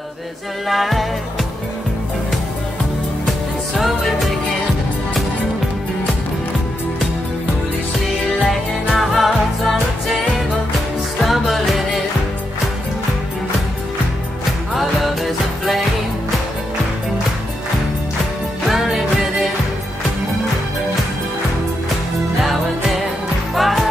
Love is alive.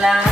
la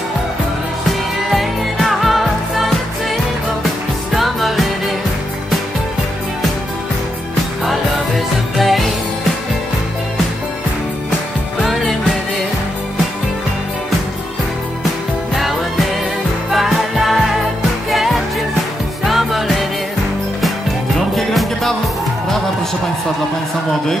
Brawa, brawa proszę Państwa dla Państwa młodych.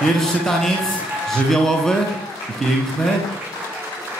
Pierwszy taniec żywiołowy i piękny.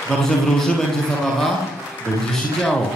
Dobrze wróży, będzie zabawa, będzie się działo.